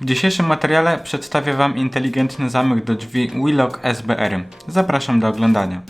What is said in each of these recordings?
W dzisiejszym materiale przedstawię Wam inteligentny zamek do drzwi Willock SBR. Zapraszam do oglądania.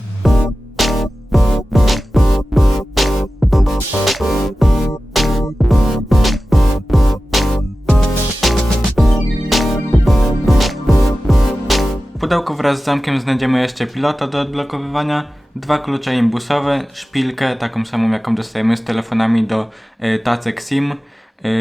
W pudełku wraz z zamkiem znajdziemy jeszcze pilota do odblokowywania, dwa klucze imbusowe, szpilkę, taką samą jaką dostajemy z telefonami do y, tacek SIM,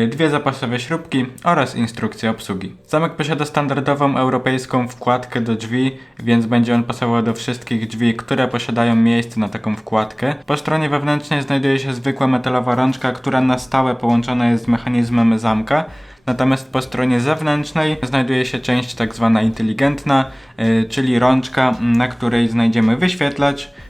dwie zapasowe śrubki oraz instrukcję obsługi. Zamek posiada standardową europejską wkładkę do drzwi, więc będzie on pasował do wszystkich drzwi, które posiadają miejsce na taką wkładkę. Po stronie wewnętrznej znajduje się zwykła metalowa rączka, która na stałe połączona jest z mechanizmem zamka. Natomiast po stronie zewnętrznej znajduje się część tak zwana inteligentna, y, czyli rączka, na której znajdziemy wyświetlacz,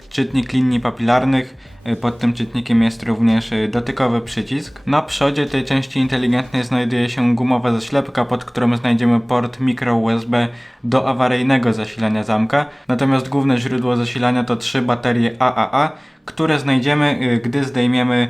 czytnik linii papilarnych. Y, Pod tym czytnikiem jest również y, dotykowy przycisk. Na przodzie tej części inteligentnej znajduje się gumowa zaślepka, pod którą znajdziemy port micro USB do awaryjnego zasilania zamka. Natomiast główne źródło zasilania to trzy baterie AAA, które znajdziemy, y, gdy zdejmiemy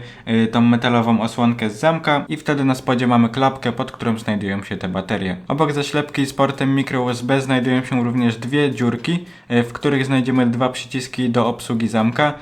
tą metalową osłonkę z zamka i wtedy na spodzie mamy klapkę, pod którą znajdują się te baterie. Obok zaślepki z portem micro USB znajdują się również dwie dziurki, w których znajdziemy dwa przyciski do obsługi zamka,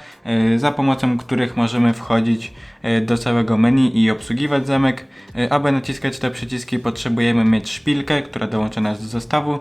za pomocą których możemy wchodzić y, do całego menu i obsługiwać zamek. Y, Aby naciskać te przyciski potrzebujemy mieć szpilkę, która dołączona jest do zestawu,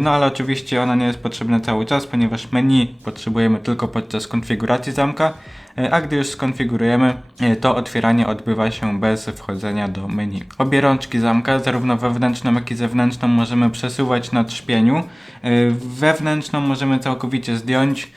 no ale oczywiście ona nie jest potrzebna cały czas, ponieważ menu potrzebujemy tylko podczas konfiguracji zamka, y, a gdy już skonfigurujemy, y, to otwieranie odbywa się bez wchodzenia do menu. Obie rączki zamka, zarówno wewnętrzną jak i zewnętrzną możemy przesuwać na trzpieniu. Wewnętrzną możemy całkowicie zdjąć,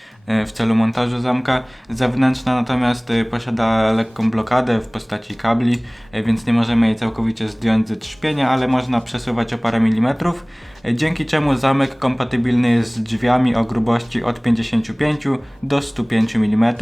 w celu montażu zamka. Zewnętrzna natomiast posiada lekką blokadę w postaci kabli, więc nie możemy jej całkowicie zdjąć ze trzpienia, ale można przesuwać o parę milimetrów, dzięki czemu zamek kompatybilny jest z drzwiami o grubości od 55 do 105 mm.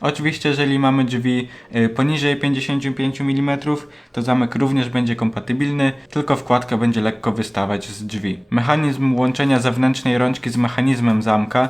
Oczywiście jeżeli mamy drzwi y, poniżej 55 mm, to zamek również będzie kompatybilny, tylko wkładka będzie lekko wystawać z drzwi. Mechanizm łączenia zewnętrznej rączki z mechanizmem zamka,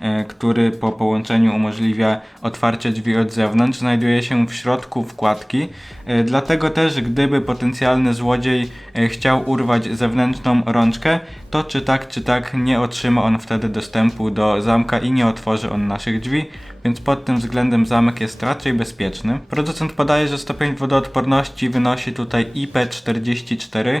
y, który po połączeniu umożliwia otwarcie drzwi od zewnątrz, znajduje się w środku wkładki. Y, Dlatego też, gdyby potencjalny złodziej chciał urwać zewnętrzną rączkę, to czy tak, czy tak nie otrzyma on wtedy dostępu do zamka i nie otworzy on naszych drzwi, więc pod tym względem zamek jest raczej bezpieczny. Producent podaje, że stopień wodoodporności wynosi tutaj IP44,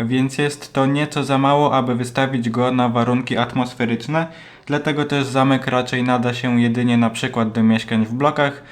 więc jest to nieco za mało, aby wystawić go na warunki atmosferyczne, dlatego też zamek raczej nada się jedynie na przykład do mieszkań w blokach,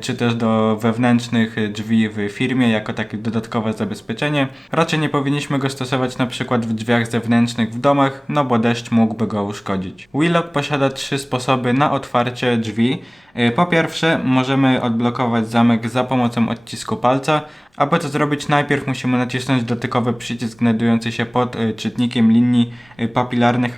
czy też do wewnętrznych drzwi w firmie jako takie dodatkowe zabezpieczenie. Raczej nie powinniśmy go stosować na przykład w drzwiach zewnętrznych w domach, no bo deszcz mógłby go uszkodzić. Willock posiada trzy sposoby na otwarcie drzwi. Y, Po pierwsze, możemy odblokować zamek za pomocą odcisku palca. Aby to zrobić, najpierw musimy nacisnąć dotykowy przycisk znajdujący się pod y, czytnikiem linii papilarnych,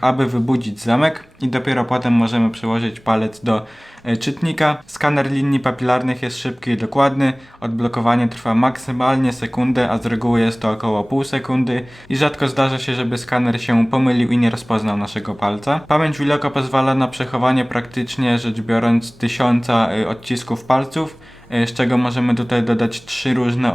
aby wybudzić zamek i dopiero potem możemy przyłożyć palec do y, czytnika. Skaner linii papilarnych jest szybki i dokładny. Odblokowanie trwa maksymalnie sekundę, a z reguły jest to około pół sekundy i rzadko zdarza się, żeby skaner się pomylił i nie rozpoznał naszego palca. Pamięć Willoka pozwala na przechowanie praktycznie rzecz biorąc tysiąca y, odcisków palców y, z czego możemy tutaj dodać trzy różne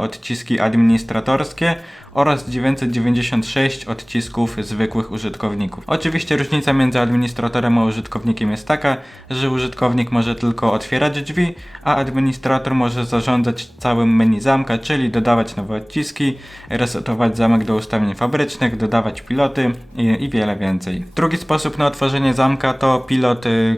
odciski administratorskie oraz 996 odcisków zwykłych użytkowników. Oczywiście różnica między administratorem a użytkownikiem jest taka, że użytkownik może tylko otwierać drzwi, a administrator może zarządzać całym menu zamka, czyli dodawać nowe odciski, resetować zamek do ustawień fabrycznych, dodawać piloty i, i wiele więcej. Drugi sposób na otworzenie zamka to pilot, y,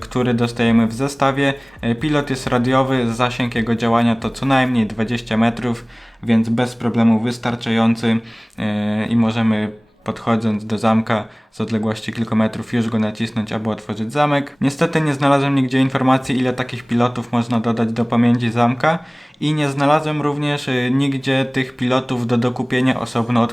który dostajemy w zestawie. Y, Pilot jest radiowy, zasięg jego działania to co najmniej 20 metrów, więc bez problemu wystarczający yy, i możemy podchodząc do zamka z odległości kilku metrów już go nacisnąć, aby otworzyć zamek. Niestety nie znalazłem nigdzie informacji ile takich pilotów można dodać do pamięci zamka i nie znalazłem również y, nigdzie tych pilotów do dokupienia osobno od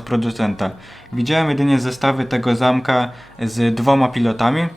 producenta. Widziałem jedynie zestawy tego zamka z dwoma pilotami. Y,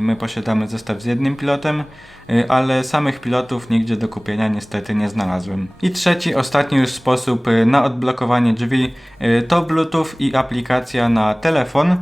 My posiadamy zestaw z jednym pilotem, y, ale samych pilotów nigdzie do kupienia niestety nie znalazłem. I trzeci, ostatni już sposób na odblokowanie drzwi to Bluetooth i aplikacja na telefon.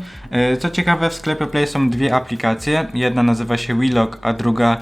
Co ciekawe w sklepie Play są dwie aplikacje. Jedna nazywa się Willock, a druga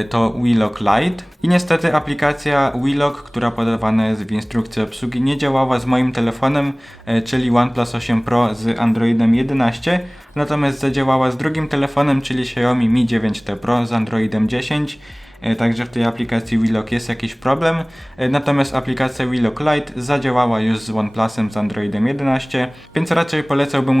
to Wheelock Lite. I niestety aplikacja Wheelock, która podawana jest w instrukcji obsługi, nie działała z moim telefonem, y, czyli OnePlus 8 Pro z Androidem 11, natomiast zadziałała z drugim telefonem, czyli Xiaomi Mi 9T Pro z Androidem 10. E, Także w tej aplikacji Wheelock jest jakiś problem. E, Natomiast aplikacja Wheelock Lite zadziałała już z OnePlusem z Androidem 11, więc raczej polecałbym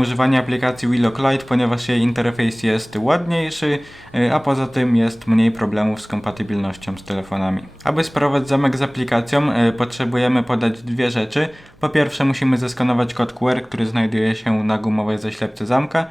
używanie aplikacji Wheelock Lite, ponieważ jej interfejs jest ładniejszy, e, a poza tym jest mniej problemów z kompatybilnością z telefonami. Aby sprawować zamek z aplikacją, potrzebujemy podać dwie rzeczy. Po pierwsze musimy zeskanować kod QR, który znajduje się na gumowej zaślepce zamka,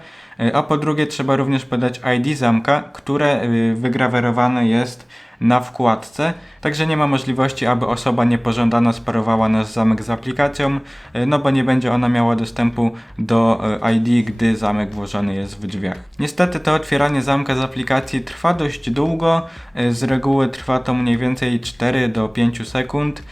A po drugie trzeba również podać ID zamka, które y, wygrawerowane jest na wkładce, także nie ma możliwości, aby osoba niepożądana sparowała nasz zamek z aplikacją, y, no bo nie będzie ona miała dostępu do y, ID, gdy zamek włożony jest w drzwiach. Niestety to otwieranie zamka z aplikacji trwa dość długo, y, z reguły trwa to mniej więcej 4 do 5 sekund,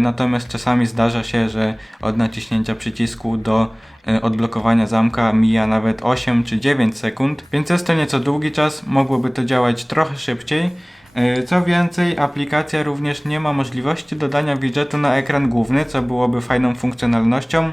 natomiast czasami zdarza się, że od naciśnięcia przycisku do odblokowania zamka mija nawet 8 czy 9 sekund, więc jest to nieco długi czas, mogłoby to działać trochę szybciej. Y, Co więcej, aplikacja również nie ma możliwości dodania widgetu na ekran główny, co byłoby fajną funkcjonalnością,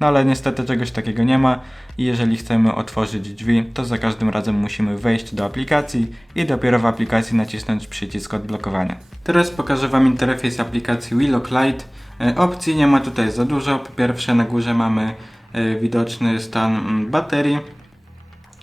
no ale niestety czegoś takiego nie ma i jeżeli chcemy otworzyć drzwi, to za każdym razem musimy wejść do aplikacji i dopiero w aplikacji nacisnąć przycisk odblokowania. Teraz pokażę Wam interfejs aplikacji Wheelock Lite. Y, Opcji nie ma tutaj za dużo. Po pierwsze na górze mamy y, widoczny stan mm, baterii,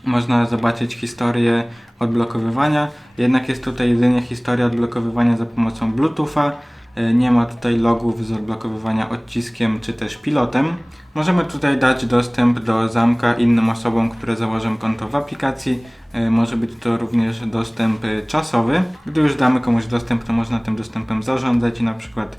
można zobaczyć historię odblokowywania, jednak jest tutaj jedynie historia odblokowywania za pomocą Bluetootha. Y, Nie ma tutaj logów z odblokowywania odciskiem czy też pilotem. Możemy tutaj dać dostęp do zamka innym osobom, które założą konto w aplikacji. Y, Może być to również dostęp y, czasowy. Gdy już damy komuś dostęp, to można tym dostępem zarządzać i na przykład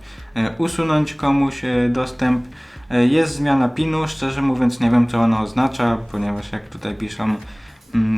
usunąć komuś dostęp. Jest zmiana PIN-u, szczerze mówiąc nie wiem co ona oznacza, ponieważ jak tutaj piszą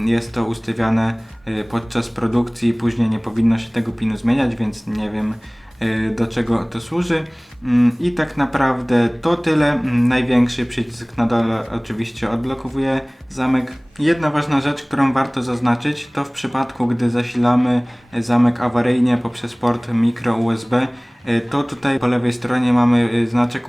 jest to ustawiane y, podczas produkcji, później nie powinno się tego PIN-u zmieniać, więc nie wiem y, do czego to służy. Mm, I tak naprawdę to tyle. Mm, Największy przycisk na dole oczywiście odblokowuje zamek. Jedna ważna rzecz, którą warto zaznaczyć, to w przypadku, gdy zasilamy zamek awaryjnie poprzez port micro USB, y, to tutaj po lewej stronie mamy znaczek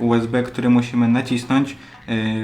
USB, który musimy nacisnąć.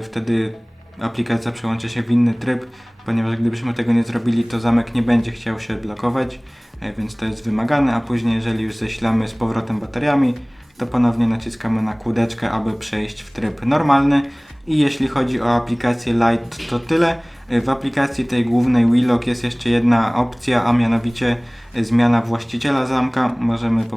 Wtedy aplikacja przełączy się w inny tryb, ponieważ gdybyśmy tego nie zrobili, to zamek nie będzie chciał się blokować, e, więc to jest wymagane, a później jeżeli już zasilamy z powrotem bateriami, to ponownie naciskamy na kółdeczkę, aby przejść w tryb normalny. I jeśli chodzi o aplikację Lite, to tyle. E, W aplikacji tej głównej Wheelock jest jeszcze jedna opcja, a mianowicie zmiana właściciela zamka. Możemy po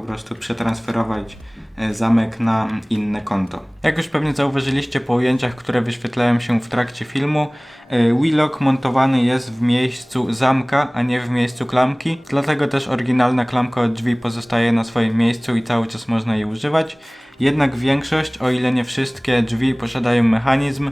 prostu przetransferować e, zamek na inne konto. Jak już pewnie zauważyliście po ujęciach, które wyświetlają się w trakcie filmu, e, Wheelock montowany jest w miejscu zamka, a nie w miejscu klamki. Dlatego też oryginalna klamka od drzwi pozostaje na swoim miejscu i cały czas można jej używać. Jednak większość, o ile nie wszystkie drzwi posiadają mechanizm,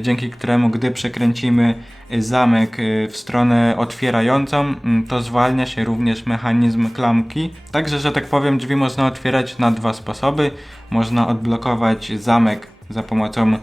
dzięki któremu gdy przekręcimy e, zamek e, w stronę otwierającą, to zwalnia się również mechanizm klamki. Także, że tak powiem, drzwi można otwierać na dwa sposoby. Można odblokować zamek za pomocą e,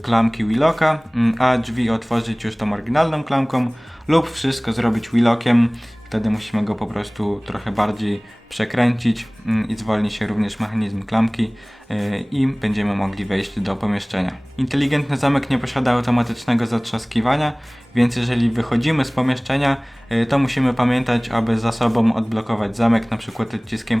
klamki Willocka, a drzwi otworzyć już tą oryginalną klamką lub wszystko zrobić Willockiem. Wtedy musimy go po prostu trochę bardziej przekręcić mm, i zwolni się również mechanizm klamki yy, i będziemy mogli wejść do pomieszczenia. Inteligentny zamek nie posiada automatycznego zatrzaskiwania, więc jeżeli wychodzimy z pomieszczenia, yy, to musimy pamiętać, aby za sobą odblokować zamek, przykład odciskiem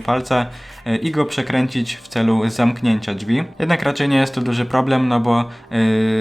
palca yy, i go przekręcić w celu zamknięcia drzwi. Jednak raczej nie jest to duży problem, no bo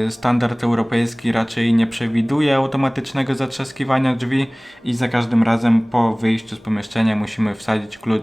standard europejski raczej nie przewiduje automatycznego zatrzaskiwania drzwi i za każdym razem po wyjściu z pomieszczenia musimy wsadzić klucz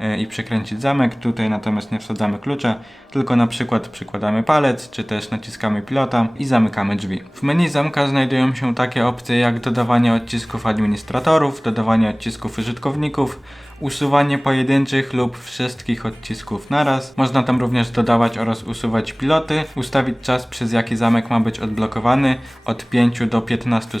e, i przekręcić zamek. Tutaj natomiast nie wsadzamy klucza, tylko na przykład przykładamy palec, czy też naciskamy pilota i zamykamy drzwi. W menu zamka znajdują się takie opcje jak dodawanie odcisków administratorów, dodawanie odcisków użytkowników, usuwanie pojedynczych lub wszystkich odcisków naraz. Można tam również dodawać oraz usuwać piloty, ustawić czas przez jaki zamek ma być odblokowany od 5 do 15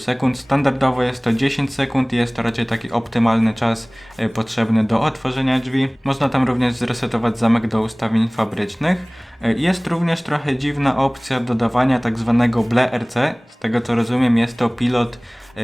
sekund. Standardowo jest to 10 sekund i jest to raczej taki optymalny czas y, potrzebny do otworzenia drzwi. Można tam również zresetować zamek do ustawień fabrycznych. Y, Jest również trochę dziwna opcja dodawania tak zwanego BLE RC. Z tego co rozumiem jest to pilot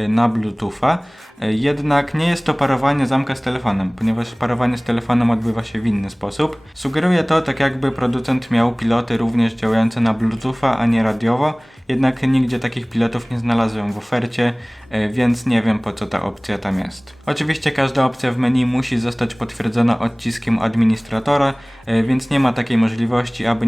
na Bluetootha. Y, Jednak nie jest to parowanie zamka z telefonem, ponieważ parowanie z telefonem odbywa się w inny sposób. Sugeruje to tak jakby producent miał piloty również działające na Bluetootha, a nie radiowo. Jednak nigdzie takich pilotów nie znalazłem w ofercie, y, więc nie wiem po co ta opcja tam jest. Oczywiście każda opcja w menu musi zostać potwierdzona odciskiem administratora, y, więc nie ma takiej możliwości, aby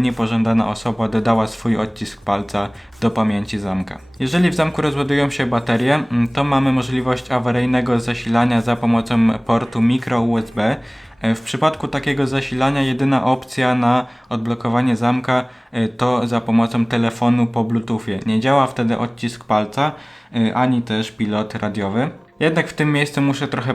niepożądana osoba dodała swój odcisk palca do pamięci zamka. Jeżeli w zamku rozładują się baterie, mm, to mamy możliwość awaryjnego zasilania za pomocą portu micro USB. E, W przypadku takiego zasilania jedyna opcja na odblokowanie zamka e, to za pomocą telefonu po Bluetoothie. Nie działa wtedy odcisk palca, e, ani też pilot radiowy. Jednak w tym miejscu muszę trochę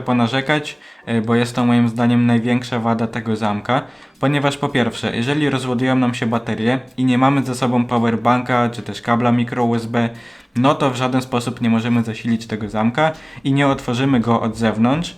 ponarzekać, e, bo jest to moim zdaniem największa wada tego zamka, ponieważ po pierwsze, jeżeli rozładują nam się baterie i nie mamy ze sobą powerbanka czy też kabla micro USB, no to w żaden sposób nie możemy zasilić tego zamka i nie otworzymy go od zewnątrz.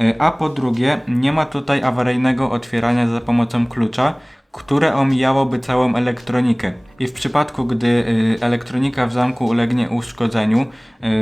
E, A po drugie, nie ma tutaj awaryjnego otwierania za pomocą klucza, które omijałoby całą elektronikę. I w przypadku, gdy y, elektronika w zamku ulegnie uszkodzeniu,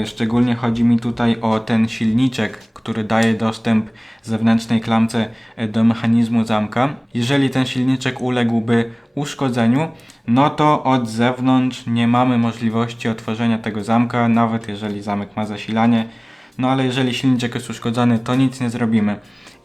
y, szczególnie chodzi mi tutaj o ten silniczek, który daje dostęp zewnętrznej klamce y, do mechanizmu zamka. Jeżeli ten silniczek uległby uszkodzeniu, no to od zewnątrz nie mamy możliwości otworzenia tego zamka, nawet jeżeli zamek ma zasilanie. No ale jeżeli silniczek jest uszkodzony, to nic nie zrobimy.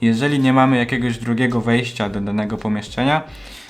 Jeżeli nie mamy jakiegoś drugiego wejścia do danego pomieszczenia,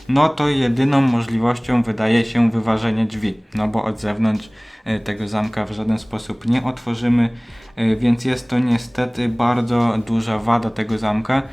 no to jedyną możliwością wydaje się wyważenie drzwi, no bo od zewnątrz y, tego zamka w żaden sposób nie otworzymy, y, więc jest to niestety bardzo duża wada tego zamka,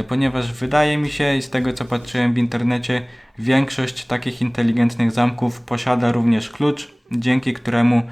y, ponieważ wydaje mi się i z tego co patrzyłem w internecie, większość takich inteligentnych zamków posiada również klucz, dzięki któremu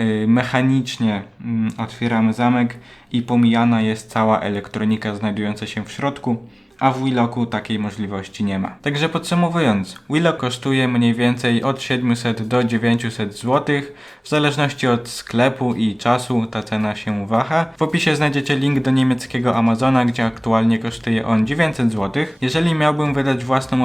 y, mechanicznie mm, otwieramy zamek i pomijana jest cała elektronika znajdująca się w środku, a w Willoku takiej możliwości nie ma. Także podsumowując, Willock kosztuje mniej więcej od 700 do 900 zł, w zależności od sklepu i czasu ta cena się waha. W opisie znajdziecie link do niemieckiego Amazona, gdzie aktualnie kosztuje on 900 zł. Jeżeli miałbym wydać własną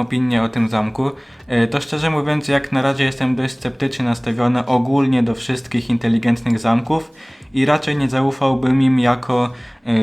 opinię o tym zamku, y, to szczerze mówiąc jak na razie jestem dość sceptycznie nastawiony ogólnie do wszystkich inteligentnych zamków i raczej nie zaufałbym im jako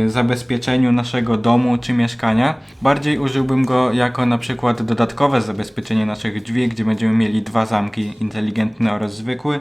y, zabezpieczeniu naszego domu czy mieszkania. Bardziej użyłbym go jako na przykład dodatkowe zabezpieczenie naszych drzwi, gdzie będziemy mieli dwa zamki, inteligentny oraz zwykły.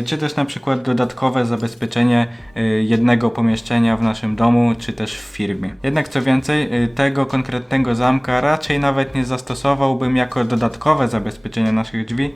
y, Czy też na przykład dodatkowe zabezpieczenie y, jednego pomieszczenia w naszym domu, czy też w firmie. Jednak co więcej, tego konkretnego zamka raczej nawet nie zastosowałbym jako dodatkowe zabezpieczenie naszych drzwi,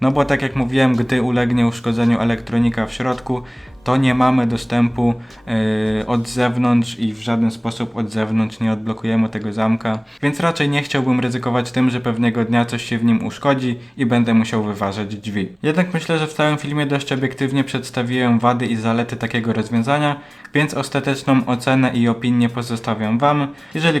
no bo tak jak mówiłem, gdy ulegnie uszkodzeniu elektronika w środku, to nie mamy dostępu yy, od zewnątrz i w żaden sposób od zewnątrz nie odblokujemy tego zamka, więc raczej nie chciałbym ryzykować tym, że pewnego dnia coś się w nim uszkodzi i będę musiał wyważać drzwi. Jednak myślę, że w całym filmie dość obiektywnie przedstawiłem wady i zalety takiego rozwiązania, więc ostateczną ocenę i opinię pozostawiam Wam. Jeżeli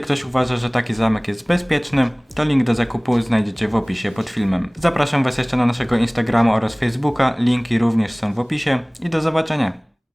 ktoś uważa, że taki zamek jest bezpieczny, to link do zakupu znajdziecie w opisie pod filmem. Zapraszam Was jeszcze na naszego Instagrama oraz Facebooka, linki również są w opisie i do zobaczenia.